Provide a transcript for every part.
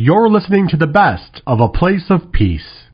You're listening to the best of A Place of Peace.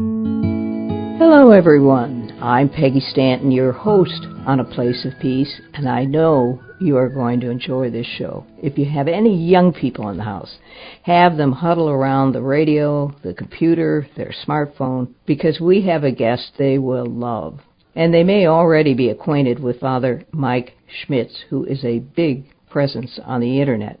Hello, everyone. I'm Peggy Stanton, your host on A Place of Peace, and I know you are going to enjoy this show. If you have any young people in the house, have them huddle around the radio, the computer, their smartphone, because we have a guest they will love. And they may already be acquainted with Father Mike Schmitz, who is a big presence on the internet,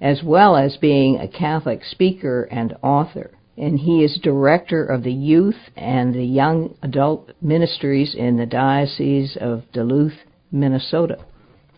as well as being a Catholic speaker and author. And he is director of the youth and the young adult ministries in the Diocese of Duluth, Minnesota.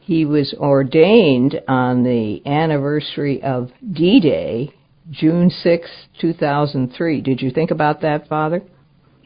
He was ordained on the anniversary of D Day, June 6, 2003. Did you think about that, Father?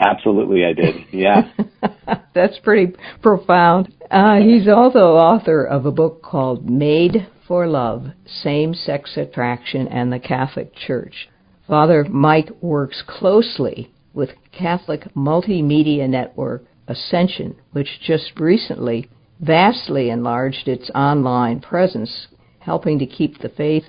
Absolutely, I did. Yeah. That's pretty profound. Uh, he's also author of a book called Made for Love Same Sex Attraction and the Catholic Church. Father Mike works closely with Catholic multimedia network Ascension, which just recently vastly enlarged its online presence, helping to keep the faith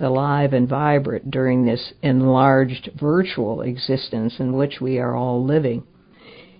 alive and vibrant during this enlarged virtual existence in which we are all living.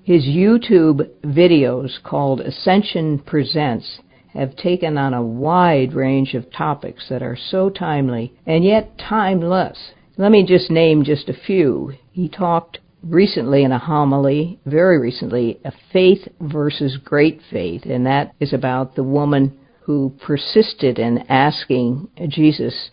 His YouTube videos called Ascension Presents have taken on a wide range of topics that are so timely and yet timeless. Let me just name just a few. He talked recently in a homily, very recently, a faith versus great faith, and that is about the woman who persisted in asking Jesus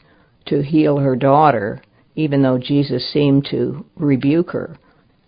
to heal her daughter, even though Jesus seemed to rebuke her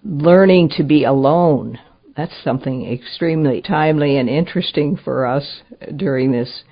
learning to be alone. That's something extremely timely and interesting for us during this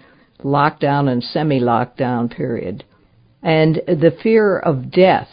lockdown and semi lockdown period. And the fear of death,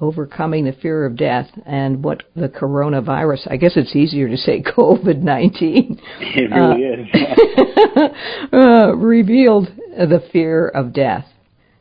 overcoming the fear of death, and what the coronavirus, I guess it's easier to say COVID 19. It really uh, is. uh, revealed the fear of death.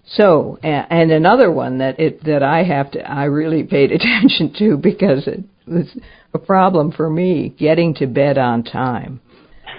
So, and another one that it that I have to I really paid attention to because it was a problem for me getting to bed on time.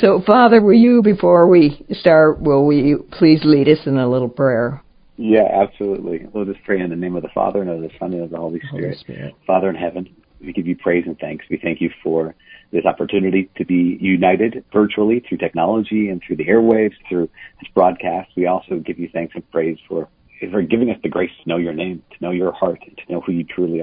so, Father, will you before we start, will you please lead us in a little prayer? Yeah, absolutely. We'll just pray in the name of the Father and of the Son and of the Holy Spirit. Holy Spirit. Father in heaven, we give you praise and thanks. We thank you for this opportunity to be united virtually through technology and through the airwaves, through this broadcast. We also give you thanks and praise for, for giving us the grace to know your name, to know your heart, and to know who you truly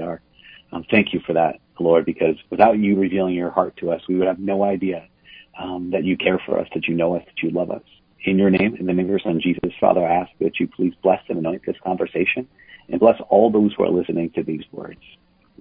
are. Um, thank you for that, Lord, because without you revealing your heart to us, we would have no idea um, that you care for us, that you know us, that you love us. In your name, and in the name of your Son, Jesus, Father, I ask that you please bless and anoint this conversation and bless all those who are listening to these words.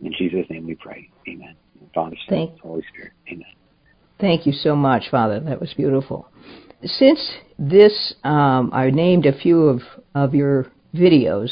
In Jesus' name we pray. Amen. Father, Son, Thank- Holy Spirit. Amen. Thank you so much, Father. That was beautiful. Since this, um, I named a few of, of your videos,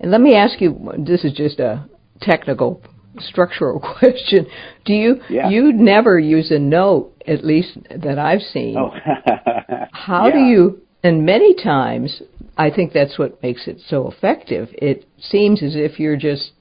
and let me ask you this is just a technical structural question. Do you Yeah. you never use a note, at least that I've seen. Oh. How do you and many times I think that's what makes it so effective. It seems as if you're just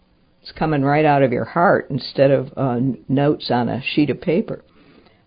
it's coming right out of your heart instead of uh, notes on a sheet of paper.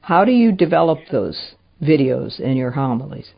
How do you develop those videos in your homilies?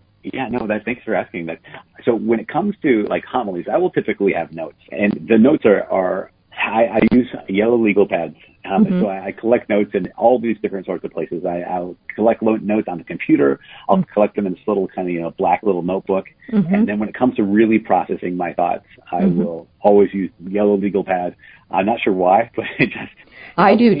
Yeah, no, that thanks for asking that. So when it comes to like homilies, I will typically have notes, and the notes are are I, I use yellow legal pads. Um, Mhm. So I, I collect notes in all these different sorts of places. I, I'll collect lo- notes on the computer. I'll collect them in this little kind of you know black little notebook. Mhm. And then when it comes to really processing my thoughts, I Mhm. will always use yellow legal pad. I'm not sure why, but it just I do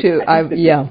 too. I that- yeah.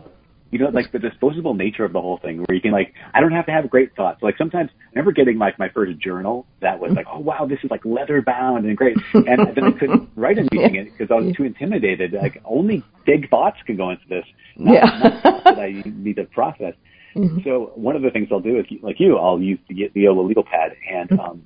You know, like the disposable nature of the whole thing, where you can like, I don't have to have great thoughts. Like sometimes, I remember getting like my first journal that was like, oh wow, this is like leather bound and great, and then I couldn't write anything in it because I was too intimidated. Like only big thoughts can go into this, not, Yeah. not that I need to process. Mhm. So one of the things I'll do is, like you, I'll use the, the Yola legal pad and um,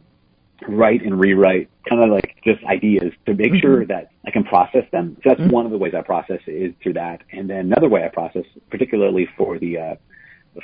write and rewrite kind of like just ideas to make sure that I can process them. So that's one of the ways I process is through that. And then another way I process, particularly for the uh,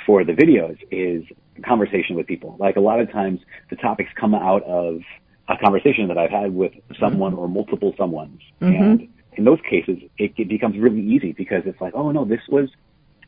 for the videos, is conversation with people. Like a lot of times, the topics come out of a conversation that I've had with someone or multiple someones, Mhm. and in those cases, it, it becomes really easy because it's like, oh no, this was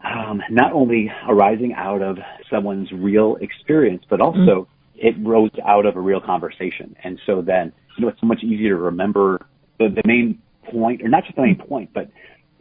um, not only arising out of someone's real experience, but also it rose out of a real conversation. And so then, you know, it's so much easier to remember the, the main point, or not just the main point, but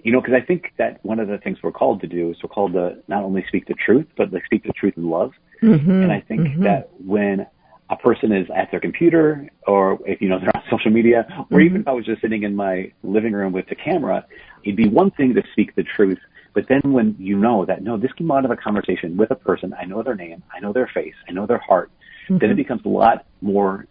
you know, because I think that one of the things we're called to do is we're called to not only speak the truth, but like speak the truth in love. Mm-hmm, and I think mm-hmm. that when a person is at their computer or if you know they're on social media or Mm-hmm. even if I was just sitting in my living room with the camera, it'd be one thing to speak the truth. But then when you know that no, this came out of a conversation with a person, I know their name, I know their face, I know their heart, then Mm-hmm. it becomes a lot more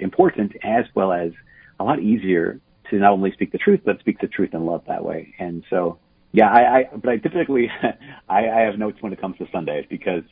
important as well as a lot easier to not only speak the truth, but speak the truth in love that way. And so, yeah, I, I but I typically, I, I have notes when it comes to Sundays because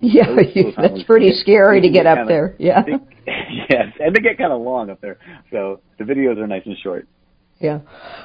yeah, those- you- those that's pretty scary to get up kinda- there. Yeah. they- yes, and they get kind of long up there. So the videos are nice and short. Yeah.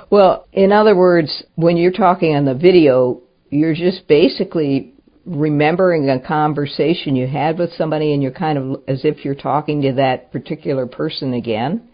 Well, in other words, when you're talking on the video, you're just basically remembering a conversation you had with somebody and you're kind of as if you're talking to that particular person again.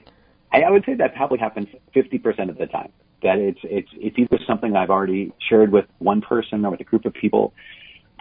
I, I would say that probably happens 50% of the time. That it's it's it's either something I've already shared with one person or with a group of people,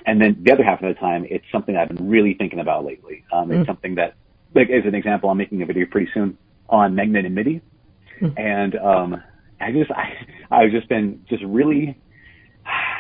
and then the other half of the time it's something I've been really thinking about lately. Um, It's something that, like as an example, I'm making a video pretty soon on magnanimity, and um, I just I I've just been just really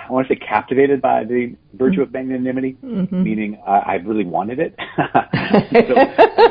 I want to say captivated by the virtue of mm-hmm. magnanimity, mm-hmm. meaning I, I really wanted it.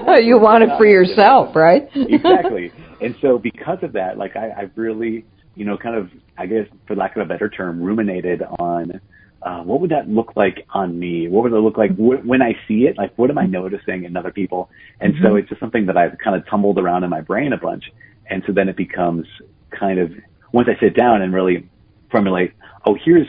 So- you want it for yourself, right? exactly. And so because of that, like I, I've really, you know, kind of, I guess, for lack of a better term, ruminated on uh, what would that look like on me? What would it look like w- when I see it? Like, what am I mm-hmm. noticing in other people? And so it's just something that I've kind of tumbled around in my brain a bunch. And so then it becomes kind of, once I sit down and really formulate, oh, here's,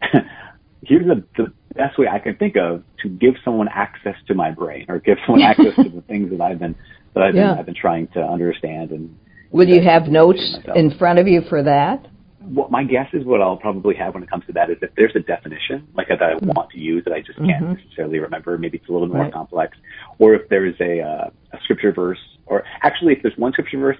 here's the, the best way I can think of to give someone access to my brain or give someone access to the things that I've been, that I've been, I've been trying to understand and, Will you have notes in front of you for that? What my guess is what I'll probably have when it comes to that is if there's a definition like that I want to use that I just can't necessarily remember, maybe it's a little bit more Right. complex, or if there's a, uh, a scripture verse, or actually if there's one scripture verse,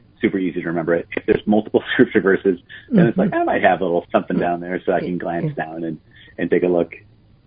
super easy to remember it. If there's multiple scripture verses, then it's like I might have a little something down there so I can glance down and and take a look.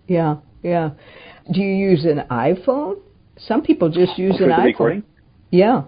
Yeah, yeah. Do you use an iPhone? Some people just use For an iPhone. recording, Yeah.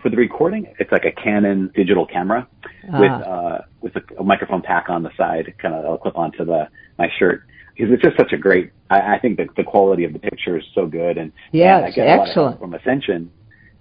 for the recording, it's like a Canon digital camera with uh, with a, a microphone pack on the side, kind of I'll clip onto the my shirt. Because it's just such a great. I, I think that the quality of the picture is so good, and Yeah, and I get a lot of excellent. from Ascension.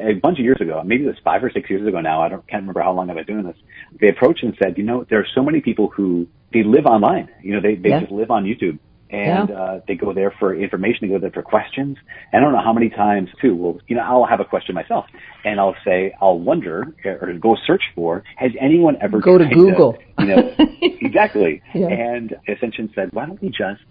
A bunch of years ago, maybe it was five or six years ago now. I don't can't remember how long I've been doing this. They approached and said, you know, there are so many people who they live online. You know, they they Yeah. just live on YouTube. And Yeah. uh, they go there for information. They go there for questions. And I don't know how many times too. Well, you know, I'll have a question myself, and I'll say, I'll wonder or go search for, has anyone ever Go to Google. you know, exactly. Yeah. And Ascension said, why don't we just,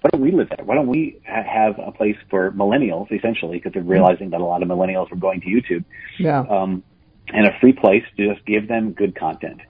why don't we live there? Why don't we ha- have a place for millennials, essentially, because they're realizing that a lot of millennials are going to YouTube, Yeah. um, and a free place to just give them good content.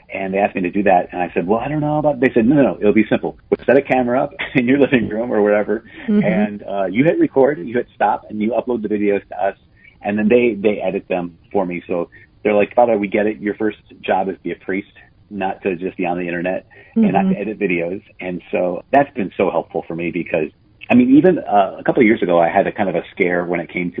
And they asked me to do that, and I said, "Well, I don't know about." They said, "No, no, no, it'll be simple. We'll set a camera up in your living room or wherever, and uh, you hit record, you hit stop, and you upload the videos to us, and then they they edit them for me. So they're like, "Father, we get it. Your first job is to be a priest, not to just be on the internet and not to edit videos." And so that's been so helpful for me because I mean, even uh, a couple of years ago, I had a kind of a scare when it came to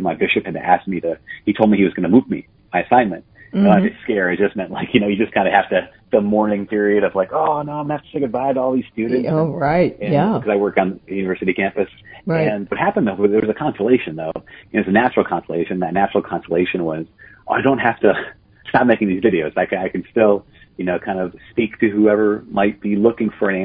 my bishop had asked me to. He told me he was going to move me my assignment. And I was scare. It just meant like you know you just kind of have to the mourning period of like oh no I'm gonna have to say goodbye to all these students. Oh, right. And, yeah. Because I work on the university campus. Right. And what happened though, was there was a consolation though. It was a natural consolation. That natural consolation was, oh, I don't have to stop making these videos. I can, I can still, you know, kind of speak to whoever might be looking for an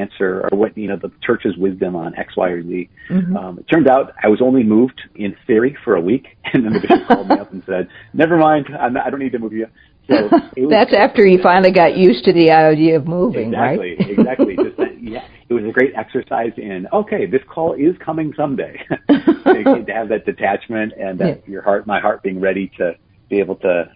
answer or what, you know, the church's wisdom on X, Y, or Z. Mm-hmm. Um, it turned out I was only moved in theory for a week. And then the bishop called me up and said, never mind. I'm not, I don't need to move you. So it was, That's after he finally got used to the idea of moving, Exactly, right? exactly. Just that, yeah, it was a great exercise in okay, this call is coming someday. to have that detachment and that Yeah. your heart, my heart, being ready to be able to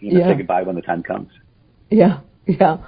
you know Yeah. say goodbye when the time comes. Yeah, yeah.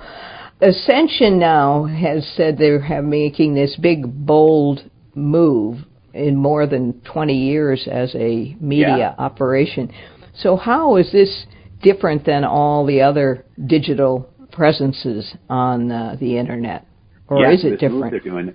Ascension now has said they're have making this big, bold move in more than 20 years as a media Yeah. operation. So how is this different than all the other digital presences on uh, the internet? Or yeah, is it different?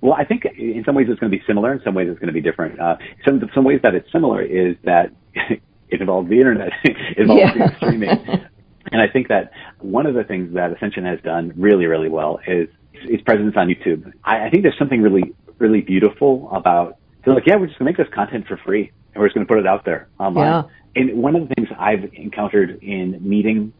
Well, I think in some ways it's going to be similar. In some ways it's going to be different. Uh, some some ways that it's similar is that it involves the internet, it involves Yeah. streaming. And I think that one of the things that Ascension has done really, really well is its presence on YouTube. I, I think there's something really, really beautiful about they're like, yeah, we're just gonna make this content for free and we're just gonna put it out there online. And one of the things I've encountered in meeting,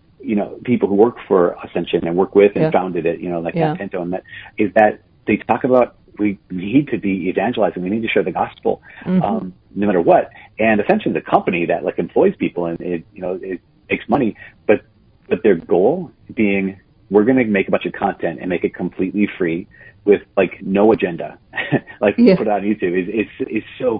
you know, people who work for Ascension and work with and Yeah. founded it, you know, like Yeah. Pinto and that, is that they talk about we need to be evangelizing. We need to share the gospel, Mm-hmm. um, no matter what. And Ascension's a company that like employs people and it, you know, it makes money, but, but their goal being, we're going to make a bunch of content and make it completely free with like no agenda, like Yeah. put it on YouTube is, is, is so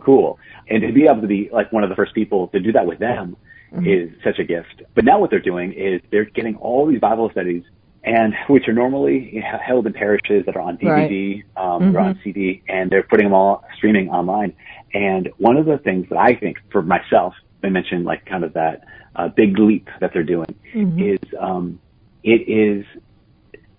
cool. And to be able to be like one of the first people to do that with them Mm-hmm. is such a gift. But now what they're doing is they're getting all these Bible studies and which are normally held in parishes that are on DVD, um, or on CD, and they're putting them all streaming online. And one of the things that I think for myself, I mentioned like kind of that uh, big leap that they're doing is um, it is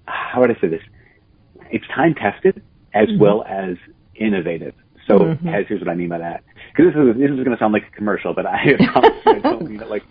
how would I say this? It's time tested as well as innovative. So as, here's what I mean by that. Because this is this is going to sound like a commercial, but I, I don't mean it like.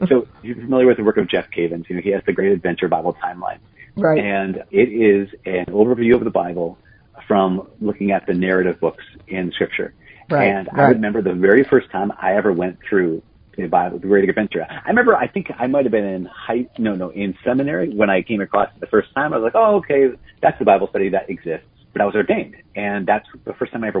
So you're familiar with the work of Jeff Cavins. You know, he has the Great Adventure Bible Timeline, Right. and it is an overview of the Bible from looking at the narrative books in Scripture. Right, And I remember the very first time I ever went through the Bible, the Great Adventure. I remember, I think I might have been in high, no, no, in seminary when I came across it the first time. I was like, oh, okay, that's the Bible study that exists. But I was ordained, and that's the first time I ever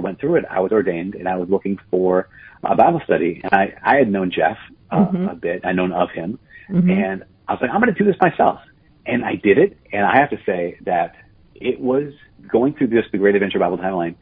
went through it. I was ordained, and I was looking for a Bible study. And I, I had known Jeff uh, a bit. I'd known of him, and I was like, I'm going to do this myself. And I did it, and I have to say that it was going through this the Great Adventure Bible Timeline.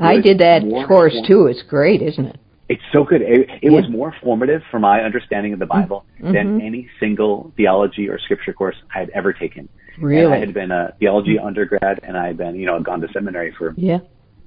I did that course too. It's great, isn't it? it's so good. It, it was more formative for my understanding of the mm-hmm. Bible than mm-hmm. any single theology or scripture course I had ever taken. Really? And I had been a theology mm-hmm. undergrad, and I had been, you know, gone to seminary for Yeah.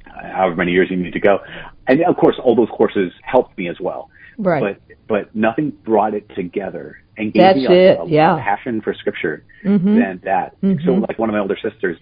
however many years you need to go. And of course, all those courses helped me as well. Right. But but nothing brought it together and gave That's me a, it, a yeah. Mm-hmm. passion for scripture than that. So like one of my older sisters,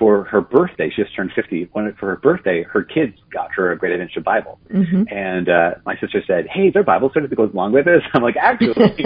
for her birthday, she just turned 50. When, for her birthday, her kids got her a Great Adventure Bible. Mm-hmm. And uh, my sister said, hey, is there a Bible study that goes along with this? I'm like, actually,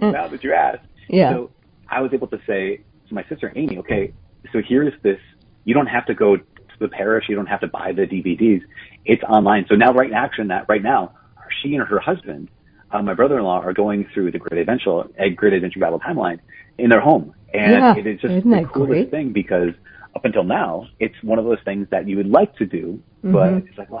now that you asked. Yeah. So I was able to say to my sister, Amy, okay, so here's this. You don't have to go to the parish. You don't have to buy the DVDs. It's online. So now, right in action, that right now, she and her husband, uh, my brother-in-law, are going through the Great Adventure, Great Adventure Bible timeline in their home, and Yeah. it is just Isn't the coolest great? thing because up until now, it's one of those things that you would like to do, Mm-hmm. but it's like, well,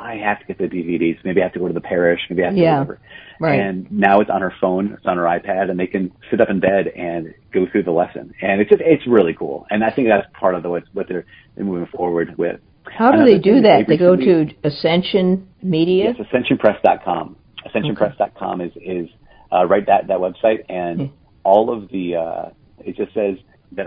I have to get the DVDs. Maybe I have to go to the parish. Maybe I have to Yeah. whatever. Right. And now it's on her phone, it's on her iPad, and they can sit up in bed and go through the lesson. And it's just, it's really cool. And I think that's part of the, what, what they're, they're moving forward with. How do Another they do that? They go to Ascension Media. Yes, ascensionpress.com. Ascensionpress.com is is uh, right that that website, and Hmm. all of the uh, it just says that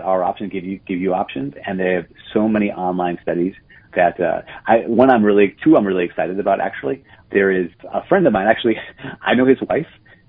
our options give you give you options, and they have so many online studies that uh, I one I'm really two I'm really excited about actually. There is a friend of mine actually I know his wife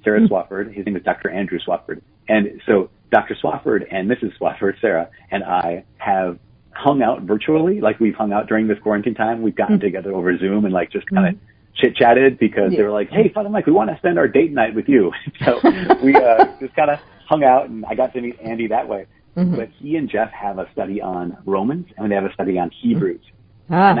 Sarah Swafford. His name is Dr. Andrew Swafford, and so Dr. Swafford and Mrs. Swafford, Sarah, and I have hung out virtually, like we've hung out during this quarantine time. We've gotten together over Zoom and like just kind of chit chatted because they were like, "Hey, Father Mike, we want to spend our date night with you." so we uh, just kind of hung out, and I got to meet Andy that way. Mm-hmm. But he and Jeff have a study on Romans, and they have a study on Hebrews. Mm-hmm. Ah, And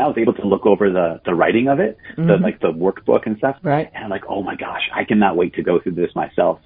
I was able to look over the the writing of it, the mm-hmm. like the workbook and stuff. Right. And I'm like, oh my gosh, I cannot wait to go through this myself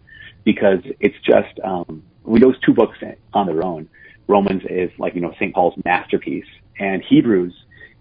because it's just um we those two books on their own. Romans is like you know St. Paul's masterpiece, and Hebrews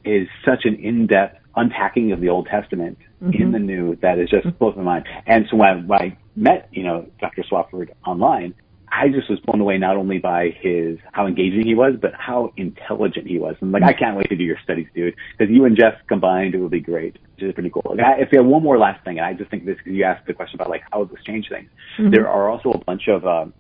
is such an in-depth unpacking of the Old Testament in the New that is just blows my mind. And so when I, when I met you know Dr. Swafford online, I just was blown away not only by his how engaging he was, but how intelligent he was. And like, I can't wait to do your studies, dude, because you and Jeff combined, it would be great. Which is pretty cool. Like, I, if you have one more last thing, and I just think this because you asked the question about like how this changed things. There are also a bunch of um,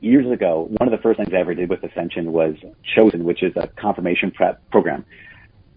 years ago. One of the first things I ever did with Ascension was Chosen, which is a confirmation prep program.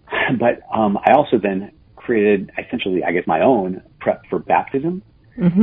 But um, I also then created essentially, I guess, my own prep for baptism.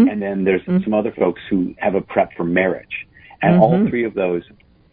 And then there's some other folks who have a prep for marriage. And all three of those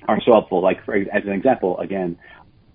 are so helpful. Like, for, as an example, again,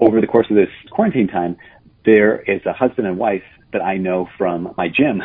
over the course of this quarantine time, there is a husband and wife that I know from my gym.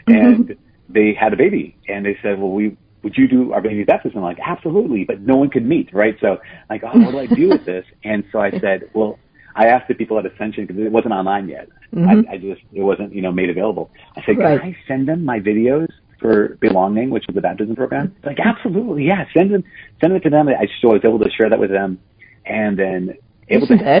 And they had a baby, and they said, "Well, we would you do our baby baptism?" I'm like, absolutely, but no one could meet, right? So, like, oh, what do I do with this? And so I said, well, I asked the people at Ascension because it wasn't online yet. Mm-hmm. I, I just it wasn't you know made available. I said, right. can I send them my videos for belonging, which was the baptism program? Mm-hmm. Like, absolutely, yeah, send them send them to them. I just was able to share that with them, and then able Isn't to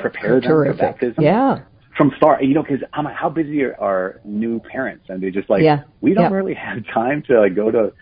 prepare terrific. them for baptism. Yeah from start, you know, because how busy are, are new parents? And they're just like, yeah. we don't yeah. really have time to like go to,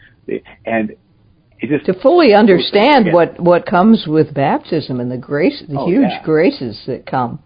and it just to fully understand what what comes with baptism and the grace, the oh, huge yeah. graces that come.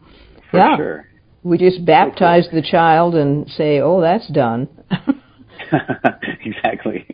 For yeah. sure. We just baptize the child and say, "Oh, that's done." exactly.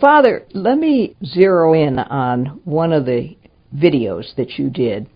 Father, let me zero in on one of the videos that you did,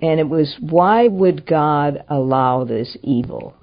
and it was why would God allow this evil?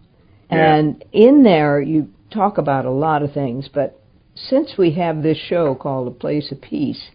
Yeah. And in there, you talk about a lot of things, but since we have this show called A Place of Peace,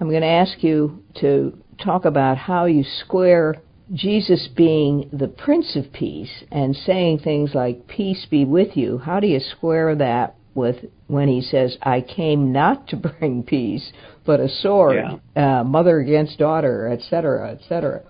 I'm going to ask you to talk about how you square Jesus being the Prince of Peace and saying things like, Peace be with you. How do you square that with when he says, I came not to bring peace, but a sword, yeah. uh, mother against daughter, etc., etc.?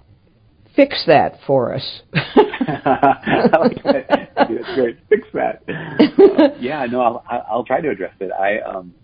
Fix that for us. I like that. That's great. Fix that. Uh, yeah, no, I'll, I'll try to address it. I um,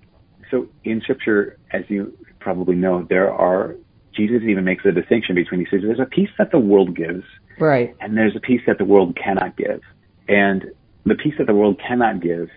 so in Scripture, as you probably know, there are Jesus even makes a distinction between these things. There's a peace that the world gives, right, and there's a peace that the world cannot give. And the peace that the world cannot give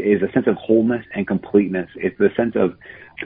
is a sense of wholeness and completeness. It's the sense of,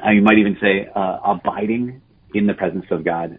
uh, you might even say, uh, abiding in the presence of God.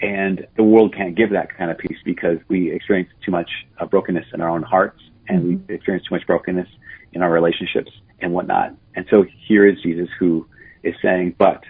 And the world can't give that kind of peace because we experience too much uh, brokenness in our own hearts and mm-hmm. we experience too much brokenness in our relationships and whatnot. And so here is Jesus who is saying, but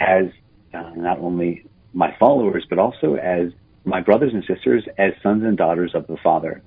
as uh, not only my followers, but also as my brothers and sisters, as sons and daughters of the Father,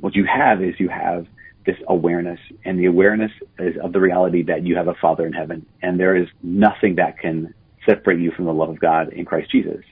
what you have is you have this awareness, and the awareness is of the reality that you have a Father in heaven, and there is nothing that can separate you from the love of God in Christ Jesus.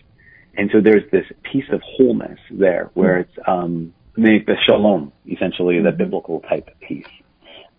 And so there's this piece of wholeness there where it's um, make the shalom, essentially, the mm-hmm. biblical type peace.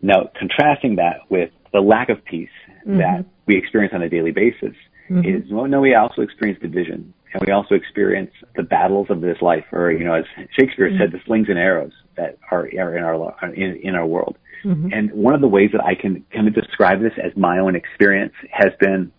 Now, contrasting that with the lack of peace mm-hmm. that we experience on a daily basis mm-hmm. is, well, no, we also experience division and we also experience the battles of this life, or, you know, as Shakespeare said, mm-hmm. the slings and arrows that are, are in our, in, in our world. Mm-hmm. And one of the ways that I can kind of describe this as my own experience has been,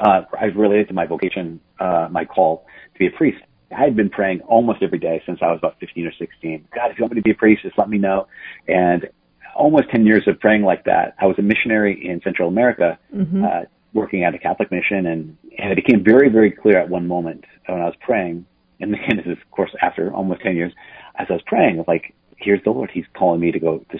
uh, I've related to my vocation, uh, my call to be a priest. I had been praying almost every day since I was about 15 or 16. God, if you want me to be a priest, just let me know. And almost 10 years of praying like that. I was a missionary in Central America, mm-hmm. uh, working at a Catholic mission, and, and it became very, very clear at one moment when I was praying, and again, this is of course after almost 10 years, as I was praying, like, here's the Lord, He's calling me to go to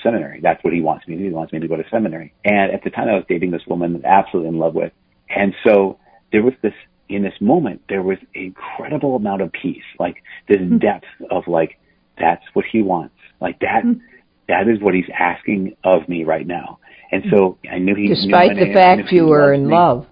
seminary. That's what He wants me to do. He wants me to go to seminary. And at the time I was dating this woman, absolutely in love with. And so there was this in this moment, there was incredible amount of peace, like this mm-hmm. depth of like, that's what he wants. Like that, mm-hmm. that is what he's asking of me right now. And so I knew he, despite knew the fact you were in me. love.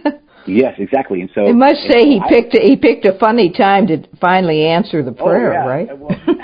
yes, exactly. And so I must say he I, picked he picked a funny time to finally answer the prayer, oh, yeah. right? Well.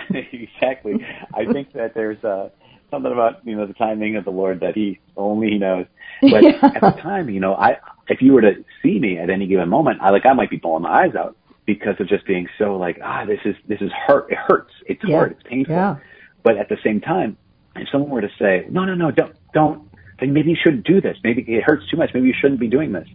I think that there's uh, something about you know the timing of the Lord that he only he knows. But yeah. at the time, you know, I if you were to see me at any given moment, I like I might be bawling my eyes out because of just being so like ah this is this is hurt it hurts it's yeah. hard it's painful. Yeah. But at the same time, if someone were to say no no no don't don't then maybe you shouldn't do this maybe it hurts too much maybe you shouldn't be doing this,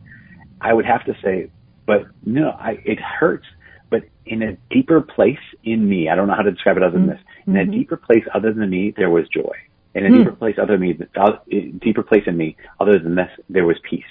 I would have to say but no I it hurts but in a deeper place in me I don't know how to describe it other than this in mm-hmm. a deeper place other than me there was joy in a Hmm. deeper place other than me, uh, deeper place in me, other than this, there was peace.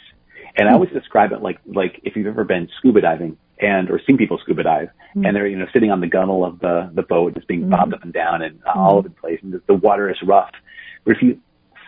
And I always describe it like, like if you've ever been scuba diving and, or seen people scuba dive Mm. and they're, you know, sitting on the gunnel of the, the boat just being Mm. bobbed up and down and uh, all over the place and the, the water is rough. But if you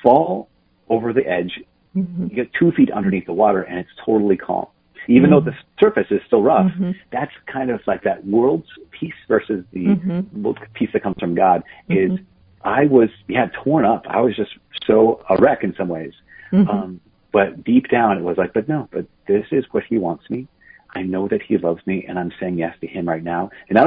fall over the edge, Mhm. you get two feet underneath the water and it's totally calm. Even though the surface is still rough, Mhm. that's kind of like that world's peace versus the Mhm. world's peace that comes from God is Mhm. I was, yeah, torn up. I was just so a wreck in some ways. Mhm. Um, but deep down it was like, but no, but this is what he wants me. I know that he loves me and I'm saying yes to him right now. And not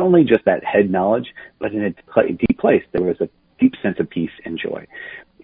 only just that head knowledge, but in a deep place, there was a deep sense of peace and joy.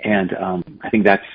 And, um, I think that's,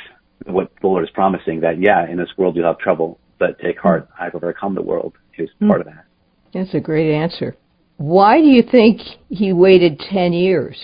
what the Lord is promising that, yeah, in this world you'll have trouble, but take heart, I've overcome the world is mm. part of that. That's a great answer. Why do you think he waited 10 years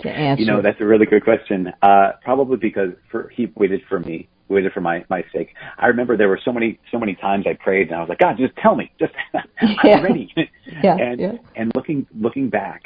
to answer? You know, that's a really good question. Uh, probably because for, he waited for me, waited for my, my sake. I remember there were so many, so many times I prayed and I was like, God, just tell me, just, I'm yeah. ready. yeah, and, yeah. and looking, looking back,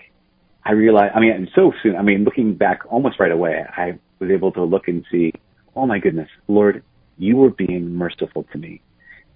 I realized, I mean, and so soon, I mean, looking back almost right away, I was able to look and see, oh my goodness, Lord, you were being merciful to me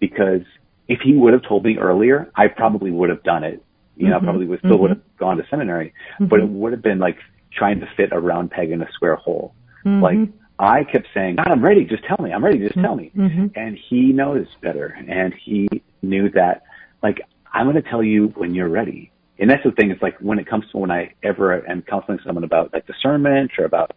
because if he would have told me earlier, I probably would have done it. You know, mm-hmm. probably would still mm-hmm. would have gone to seminary, mm-hmm. but it would have been like trying to fit a round peg in a square hole. Mm-hmm. Like I kept saying, God, I'm ready. Just tell me. I'm ready. Just tell me. Mm-hmm. And he knows better. And he knew that, like, I'm going to tell you when you're ready. And that's the thing. It's like when it comes to when I ever am counseling someone about like discernment or about,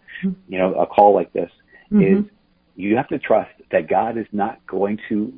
Mm-hmm. you know, a call like this is you have to trust that God is not going to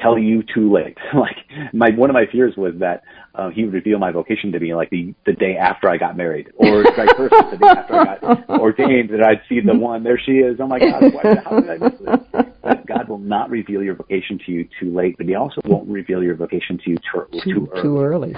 tell you too late. like my one of my fears was that uh, he would reveal my vocation to me like the the day after I got married, or vice versa, the day after I got ordained, that I'd see the one. There she is. Oh my God! Why, how did I miss this? But God will not reveal your vocation to you too late, but He also won't reveal your vocation to you too, too, too early. Too early.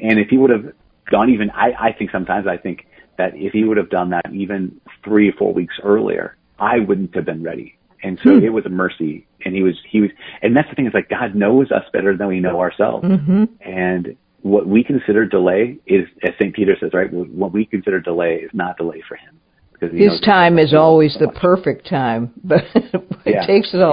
And if He would have gone even, I I think sometimes I think that if He would have done that even three or four weeks earlier, I wouldn't have been ready. And so Hmm. it was a mercy. And he was, he was, and that's the thing is like God knows us better than we know ourselves. Mm-hmm. And what we consider delay is, as St. Peter says, right? What we consider delay is not delay for him. Because His time is so always the much. perfect time, but it Yeah, takes us a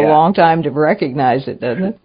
yeah. long time to recognize it, doesn't it?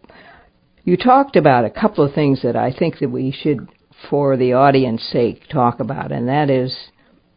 You talked about a couple of things that I think that we should, for the audience sake, talk about, and that is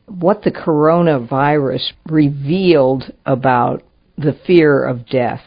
what the coronavirus revealed about the fear of death.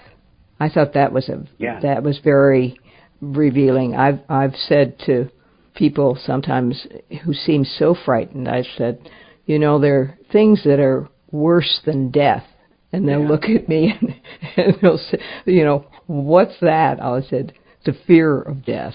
I thought that was a Yeah. that was very revealing. I've I've said to people sometimes who seem so frightened, I've said, you know, there are things that are worse than death. And they'll Yeah. look at me and, and they'll say, you know, what's that? I said, the fear of death.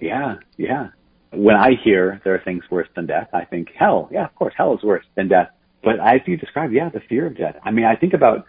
Yeah, yeah. When I hear there are things worse than death, I think hell. Yeah, of course, hell is worse than death. But as you described, yeah, the fear of death. I mean, I think about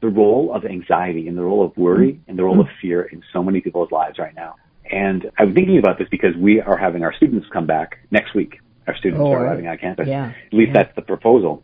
the role of anxiety and the role of worry and the role of fear in so many people's lives right now. And I'm thinking about this because we are having our students come back next week. Our students Oh, are arriving on campus. Yeah, At least yeah. that's the proposal.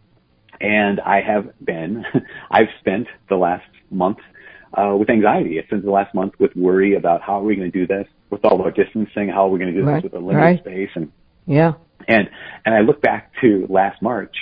And I have been, I've spent the last month uh, with anxiety. I've spent the last month with worry about how are we going to do this with all our distancing, how are we going to do Right, this with a limited right. space, and Yeah. and and I look back to last March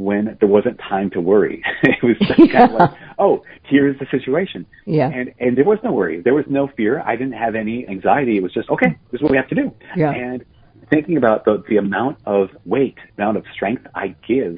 when there wasn't time to worry. it was just kind of like, oh, here's the situation. Yeah. And and there was no worry. There was no fear. I didn't have any anxiety. It was just okay. This is what we have to do. Yeah. And thinking about the the amount of weight, amount of strength I give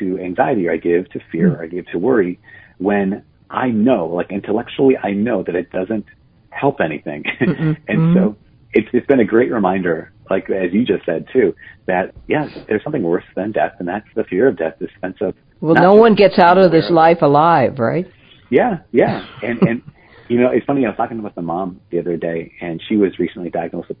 to anxiety, or I give to fear, or I give to worry, when I know, like intellectually, I know that it doesn't help anything. and so mm-hmm. it's it's been a great reminder, like as you just said too, that yes, there's something worse than death, and that's the fear of death, this sense of Well, no one gets out of this life alive, right? yeah, yeah. And and you know, it's funny, I was talking with a mom the other day and she was recently diagnosed with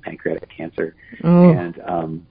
pancreatic cancer. Oh. And um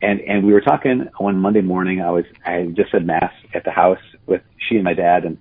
and and we were talking one Monday morning, I was I had just said mass at the house with she and my dad and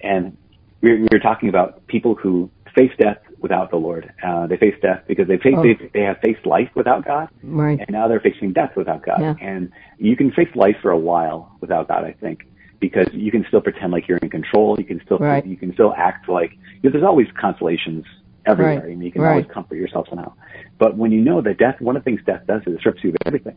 and we were, we were talking about people who face death without the Lord. Uh they face death because they face Oh. they, they have faced life without God Right. and now they're facing death without God. Yeah. And you can face life for a while without God, I think, because you can still pretend like you're in control. You can still Right. you can still act like you know, there's always consolations everywhere, Right. and you can Right. always comfort yourself somehow. But when you know that death, one of the things death does is it strips you of everything.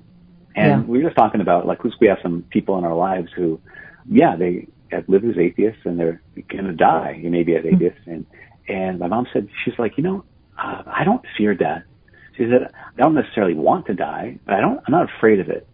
And Yeah. we were just talking about like we have some people in our lives who, yeah, they have lived as atheists and they're gonna die maybe as atheists. And and my mom said she's like, you know, uh, I don't fear death. She said, I don't necessarily want to die, but I don't, I'm not afraid of it.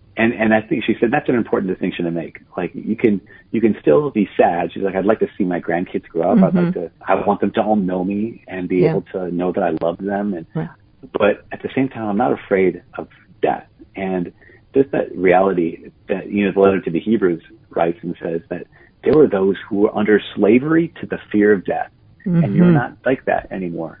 And, and I think she said that's an important distinction to make. Like you can, you can still be sad. She's like, I'd like to see my grandkids grow up. I'd like to, I want them to all know me and be Yeah. able to know that I love them. And, Yeah. but at the same time, I'm not afraid of death. And just that reality that, you know, the letter to the Hebrews writes and says that there were those who were under slavery to the fear of death. And you're not like that anymore.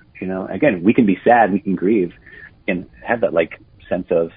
You know, again, we can be sad, we can grieve and have that like sense of,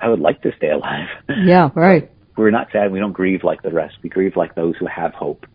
I would like to stay alive. Yeah, right. We're not sad. We don't grieve like the rest. We grieve like those who have hope.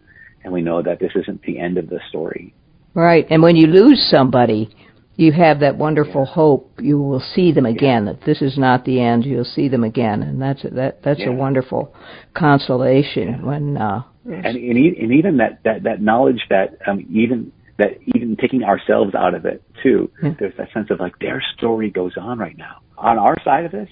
and we know that this isn't the end of the story. Right. And when you lose somebody, you have that wonderful hope you will see them again. That this is not the end. You'll see them again, and that's a, that that's Yeah. a wonderful consolation Yeah. when. Uh, and, and, and even that, that, that knowledge that um, even that even taking ourselves out of it too, Yeah. there's that sense of like their story goes on right now. On our side of this,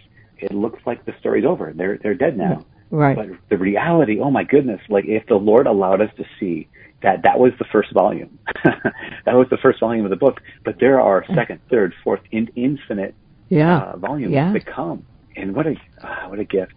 it looks like the story's over. They're they're dead now. right. But the reality, oh my goodness, like if the Lord allowed us to see that that was the first volume, that was the first volume of the book, but there are second, third, fourth, in, infinite yeah. uh, volumes Yeah. to come. And what a ah, what a gift.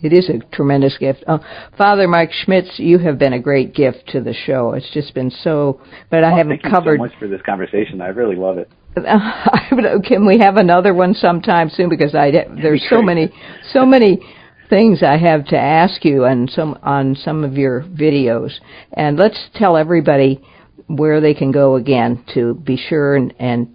It is a tremendous gift. Uh, Father Mike Schmitz, you have been a great gift to the show. It's just been so, but I haven't thank covered. you so much for this conversation. I really love it. Can we have another one sometime soon? Because I there's so many, so many things I have to ask you on some on some of your videos. And let's tell everybody where they can go again to be sure and, and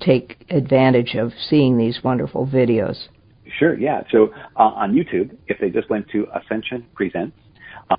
take advantage of seeing these wonderful videos. Sure, yeah. So uh, on YouTube, if they just went to Ascension Presents,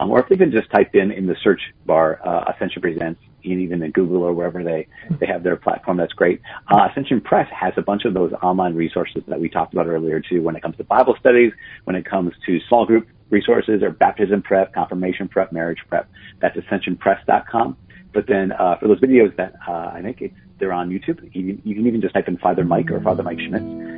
um, or if they even just typed in in the search bar uh, Ascension Presents, and even in Google or wherever they they have their platform, that's great. Uh, Ascension Press has a bunch of those online resources that we talked about earlier too. When it comes to Bible studies, when it comes to small group resources or baptism prep, confirmation prep, marriage prep, that's ascensionpress.com. But then uh, for those videos that uh, I make, it's, they're on YouTube, you, you can even just type in Father Mike or Father Mike Schmitz.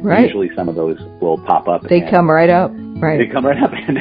Right. Usually some of those will pop up. They come right up. Right. they come right up and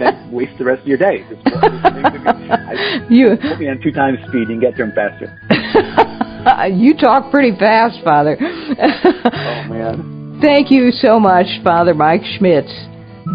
then waste the rest of your day. Just, just I, You put me on two times speed, you can get to them faster. you talk pretty fast, Father. Oh man, Thank you so much, Father Mike Schmitz,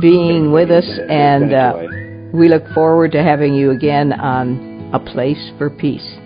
being with us, It's been a and uh, we look forward to having you again on A Place for Peace.